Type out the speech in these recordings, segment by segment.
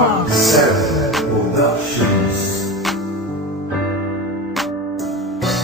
Seven Productions.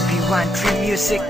B1 Tree Music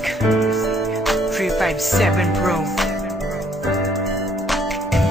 357 Pro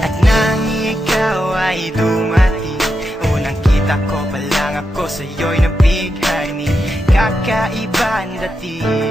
At nang ikaw ay dumating Unang kita ko pa lang ako sa'yo'y nabighani Kakaiba ang dating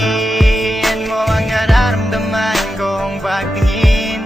mapansin mo ang nararamdaman kong pagtingin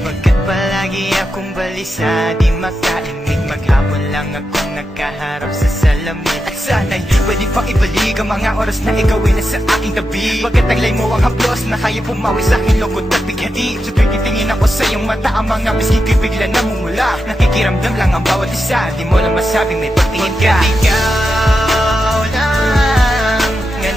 Pagkat palagi akong balisa? Di makaimig maghapon lang akong nakaharap sa salamin. At sana'y pwede pang ibalik ang mga oras na ikaw ay nasa aking tabi. Pagkat taglay mo ang haplos na kaya pumawi sa aking lungkot at bighati. Sa titingin ako sa iyong mata Ang mga miski ko'y bigla namumula. Nakikiramdam lang ang bawat isa. Di mo lang masabing may pagtingin ka. Ikaw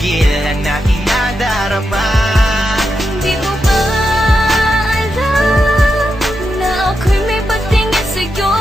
mapigil ang aking nadarama Di mo ba alam Na ako'y may pagtingin sa'yo?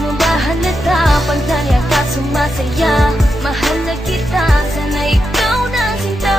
Mo ba halata pag dahil ka sumasaya. Mahal na kita, sana ikaw na sinta.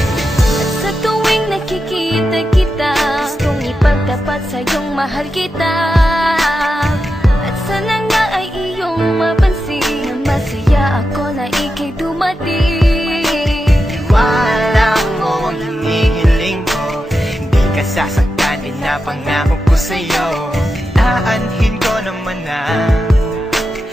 At sa tuwing nakikita kita Gustong ipagtapat sa'yong mahal kita Sasaktan, pinapangako ko sa'yo. Aanhin ko naman na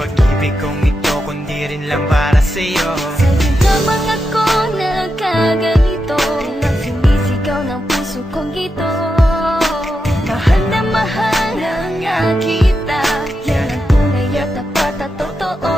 Pag-ibig kong ito, kundi rin lang para sa'yo. Sa'yo lamang ako nagkaganito Nang sinisigaw ng puso kong ito. Mahal na mahal na nga kita Yan ang tunay at tapat at totoo.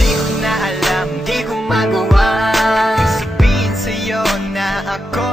Di ko na alam, di ko magawa. Sabihin sa'yo na ako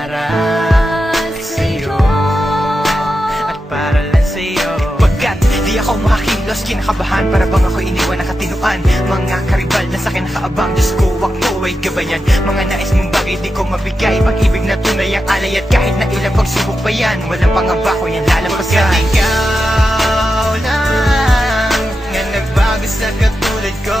ako makakilos Kinakabahan para bang ako iniwan ng katinuan. Mga karibal na sa akin nakaabang. Diyos ko wag mo ay gabayan. Mga nais mong bagay di ko mabigay. Pag-ibig na tunay ang alay At kahit na ilang pagsubok pa yan Walang pangamba ko yan lalampasan. Pagkat ikaw lang Nga nagbago sa katulad ko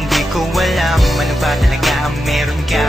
Hindi ko alam ano ba talaga ang meron ka.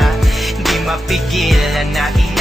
Hindi mapigil ang aking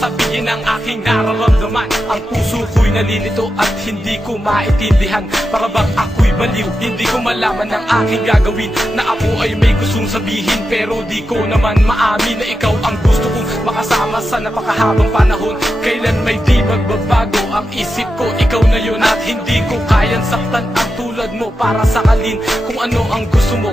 ko kayang sabihin ang aking nararamdaman. Ang puso ko'y nalilito at hindi ko maintindihan. Para bang ako'y baliw, hindi ko malaman ang aking gagawin. Na ako ay may gustong sabihin Pero di ko naman maamin na ikaw ang gusto kong makasama sa napakahabang panahon. Kailan may di magbabago ang isip ko Ikaw na yun at hindi ko kayang saktan ang tulad mo Para sakalin kung ano ang gusto mo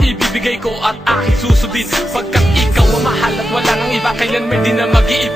Ibibigay ko at aking susundin. Pagkat ikaw ang mahal at wala nang iba Kailan may di na mag-iiba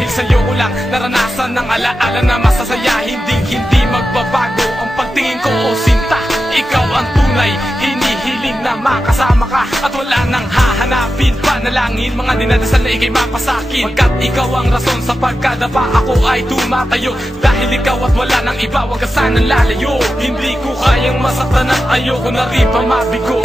Dahil sa'yo ko lang naranasan ng alaala na masasaya. Hindi hindi magbabago ang pagtingin ko o sinta. Ikaw ang tunay, hinihiling na makasama ka. At wala nang hahanapin panalangin Mga dinadasal na ikay mapasakin Pagkat ikaw ang rason sa pagkadapa Ako ay tumatayo. Dahil ikaw at wala nang iba Huwag ka sanang lalayo. Hindi ko kayang masaktan at ayoko na rin pa mabigo.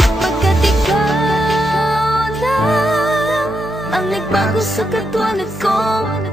Pagkat ikaw lang Ang nagbago sa katulad ko Hindi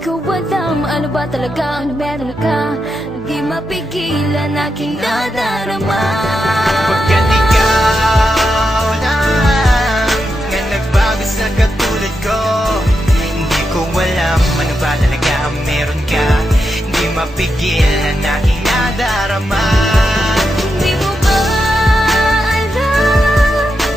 ko alam ano ba talaga? Ang meron ka? Hindi mapigilan aking nadarama Pagkat ikaw lang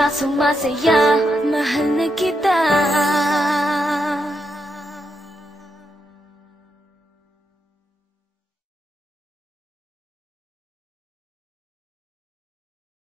ka sumasaya Mahal na kita